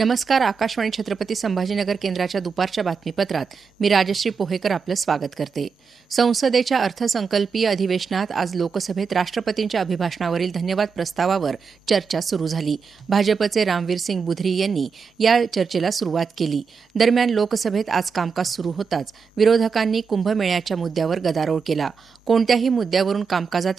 नमस्कार आकाशवाणी छत्रपती संभाजीनगर केंद्राच्या दुपारच्या बातमीपत्रात मी राजश्री पोहेकर आपलं स्वागत करते. संसदेच्या अर्थसंकल्पीय अधिवेशनात आज लोकसभेत राष्ट्रपतींच्या अभिभाषणावरील धन्यवाद प्रस्तावावर चर्चा सुरू झाली. भाजपचे रामवीर सिंग बुधरी यांनी या चर्चेला सुरुवात केली. दरम्यान लोकसभेत आज कामकाज सुरू होताच विरोधकांनी कुंभमेळ्याच्या मुद्द्यावर गदारोळ केला. कोणत्याही मुद्द्यावरून कामकाजात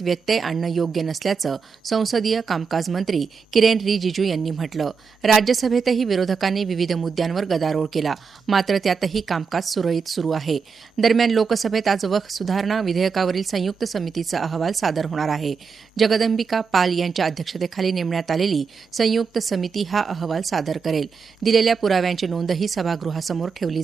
व्यत्यय आणणं योग्य नसल्याचं संसदीय कामकाज मंत्री किरेन रिजिजू यांनी म्हटलं. राज्यसभेतही विरोधकांनी विविध मुद्द्यांवर गदारोळ केला. मात्र त्यातही कामकाज सुरळीत सुरू आहे. दरम्यान लोकसभेत आज वख सुधारणा विधेयकावरील संयुक्त समितीचा अहवाल सादर होणार आहे. जगदंबिका पाल यांच्या अध्यक्षतेखाली नेमण्यात आलेली संयुक्त समिती हा अहवाल सादर करेल. दिलेल्या पुराव्यांची नोंदही सभागृहासमोर ठेवली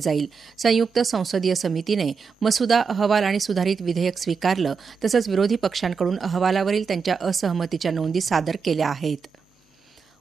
जाईल. संयुक्त संसदीय समितीने मसुदा अहवाल आणि सुधारित विधेयक स्वीकारलं तसंच विरोधी पक्षांकडून अहवालावरील त्यांच्या असहमतीच्या नोंदी सादर केल्या आहेत.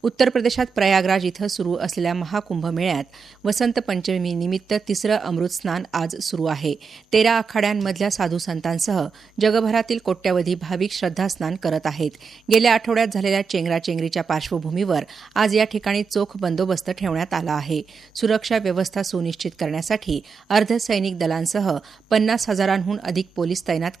उत्तर प्रदेशात प्रयागराज इथं सुरू असलेल्या महाकुंभमेळ्यात वसंत पंचमीनिमित्त तिसरं अमृत स्नान आज सुरू आहे. तेरा आखाड्यांमधल्या साधू संतांसह जगभरातील कोट्यवधी भाविक श्रद्धास्नान करत आहेत. गेल्या आठवड्यात झालेल्या चेंगराचेंगरीच्या पार्श्वभूमीवर आज या ठिकाणी चोख बंदोबस्त ठेवण्यात आला आहे. सुरक्षा व्यवस्था सुनिश्चित करण्यासाठी अर्धसैनिक दलांसह पन्नास हजारांहून अधिक पोलीस तैनात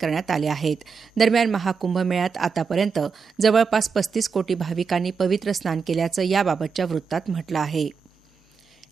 करण्यात आले आहेत. दरम्यान महाकुंभमेळ्यात आतापर्यंत जवळपास पस्तीस कोटी भाविकांनी पवित्र स्नान केल्याचं याबाबतच्या वृत्तात म्हटलं आहे.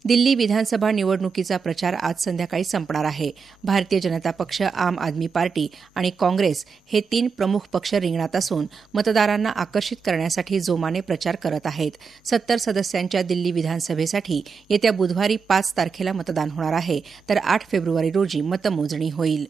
दिल्ली विधानसभा निवडणुकीचा प्रचार आज संध्याकाळी संपणार आहे. भारतीय जनता पक्ष आम आदमी पार्टी आणि काँग्रेस हे तीन प्रमुख पक्ष रिंगणात असून मतदारांना आकर्षित करण्यासाठी जोमाने प्रचार करत आहेत. सत्तर सदस्यांच्या दिल्ली विधानसभेसाठी येत्या बुधवारी पाच तारखेला मतदान होणार आहे. तर आठ फेब्रुवारी रोजी मतमोजणी होईल.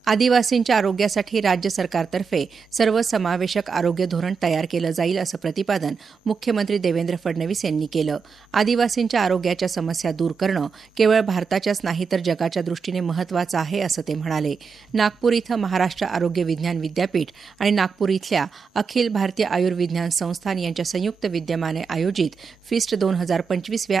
आदिवासींच्या आरोग्यासाठी राज्य सरकारतर्फे सर्वसमावेशक आरोग्य धोरण तयार केलं जाईल असं प्रतिपादन मुख्यमंत्री देवेंद्र फडणवीस यांनी केलं. आदिवासींच्या आरोग्याच्या समस्या दूर करणं केवळ भारताच्याच नाही तर जगाच्या दृष्टीने महत्वाचं आहे असं ते म्हणाले. नागपूर इथं महाराष्ट्र आरोग्य विज्ञान विद्यापीठ आणि नागपूर इथल्या अखिल भारतीय आयुर्विज्ञान संस्थान यांच्या संयुक्त विद्यमाने आयोजित फिस्ट दोन हजार पंचवीसव्या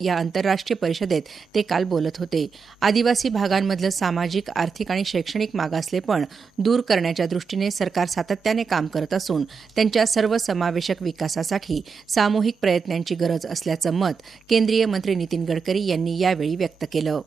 या आंतरराष्ट्रीय परिषदेत ते काल बोलत होते. आदिवासी भागांमधलं सामाजिक आर्थिक आणि शैक्षणिक मागास पण दूर करण्याच्या दृष्टीने सरकार सातत्याने काम करत असून त्यांच्या सर्वसमावेशक विकासासाठी सामूहिक प्रयत्नांची गरज असल्याचं मत केंद्रीय मंत्री नितीन गडकरी यांनी यावेळी व्यक्त केलं.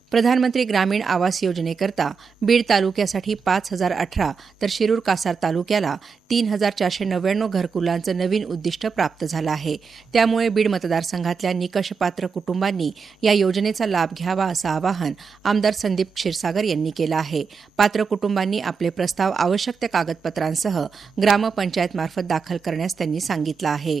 प्रधानमंत्री ग्रामीण आवास योजनेकरता बीड तालुक्यासाठी पाच हजार अठरा तर शिरूर कासार तालुक्याला तीन हजार चारशे नव्याण्णव घरकुलांचं नवीन उद्दिष्ट प्राप्त झालं आहे. त्यामुळे बीड मतदारसंघातल्या निकषपात्र कुटुंबांनी या योजनेचा लाभ घ्यावा असं आवाहन आमदार संदीप क्षीरसागर यांनी केलं आहे. पात्र कुटुंबांनी आपले प्रस्ताव आवश्यक त्या कागदपत्रांसह ग्रामपंचायतमार्फत दाखल करण्यास त्यांनी सांगितलं आहे.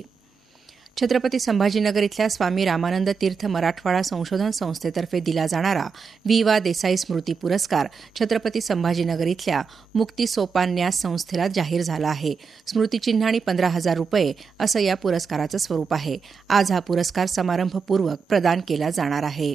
छत्रपती संभाजीनगर इथल्या स्वामी रामानंद तीर्थ मराठवाडा संशोधन संस्थेतर्फे दिला जाणारा वी वा देसाई स्मृती पुरस्कार छत्रपती संभाजीनगर इथल्या मुक्ती सोपान न्यास संस्थेला जाहीर झाला आहे. स्मृतिचिन्ह आणि पंधरा हजार रुपये असं या पुरस्काराचं स्वरूप आहे. आज हा पुरस्कार समारंभपूर्वक प्रदान केला जाणार आहे.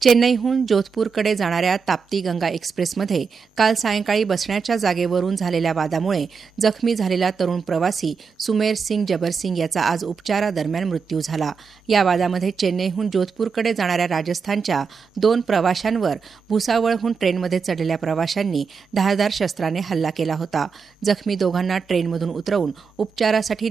चेन्नईहून जोधपूरकडे जाणाऱ्या ताप्ती गंगा एक्सप्रेसमध्ये काल सायंकाळी बसण्याच्या जागेवरून झालेल्या वादामुळे जखमी झालेला तरुण प्रवासी सुमेर सिंग जबर सिंग याचा आज उपचारादरम्यान मृत्यू झाला. या वादामध्ये चेन्नईहून जोधपूरकडे जाणाऱ्या राजस्थानच्या दोन प्रवाशांवर भुसावळहून ट्रेनमध्ये चढलेल्या प्रवाशांनी धारदार शस्त्राने हल्ला केला होता. जखमी दोघांना ट्रेनमधून उतरवून उपचारासाठी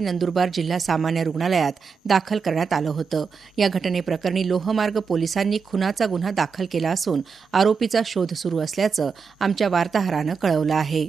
नंदुरबार जिल्हा सामान्य रुग्णालयात दाखल करण्यात आलं होतं. या घटनेप्रकरणी लोहमार्ग पोलिसांनी खुनाचा गुन्हा दाखल केला असून आरोपीचा शोध सुरू असल्याचं आमच्या वार्ताहरानं कळवलं आहे.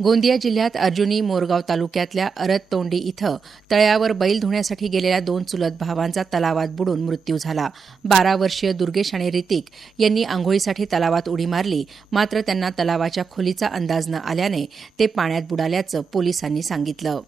गोंदिया जिल्ह्यात अर्जुनी मोरगाव तालुक्यातल्या अरततोंडी इथं तळ्यावर बैल धुण्यासाठी गेलेल्या दोन चुलत भावांचा तलावात बुडून मृत्यू झाला. बारा वर्षीय दुर्गेश आणि रितिक यांनी आंघोळीसाठी तलावात उडी मारली मात्र त्यांना तलावाच्या खोलीचा अंदाज न आल्याने ते पाण्यात बुडाल्याचं पोलिसांनी सांगितलं.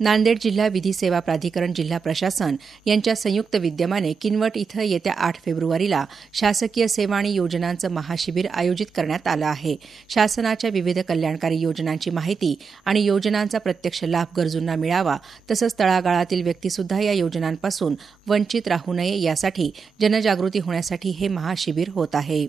नांदेड जिल्हा विधी सेवा प्राधिकरण जिल्हा प्रशासन यांच्या संयुक्त विद्यमाने किनवट इथं येत्या आठ फेब्रुवारीला शासकीय सेवा आणि योजनांचं महाशिबिर आयोजित करण्यात आलं आहे. शासनाच्या विविध कल्याणकारी योजनांची माहिती आणि योजनांचा प्रत्यक्ष लाभ गरजूंना मिळावा तसंच तळागाळातील व्यक्तीसुद्धा या योजनांपासून वंचित राहू नये यासाठी जनजागृती होण्यासाठी हे महाशिबिर होत आहे.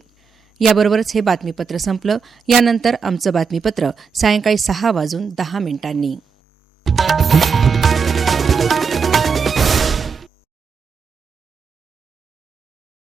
याबरोबरच हे बातमीपत्र संपलं. यानंतर आमचं बातमीपत्र सायंकाळी सहा वाजून दहा मिनिटांनी.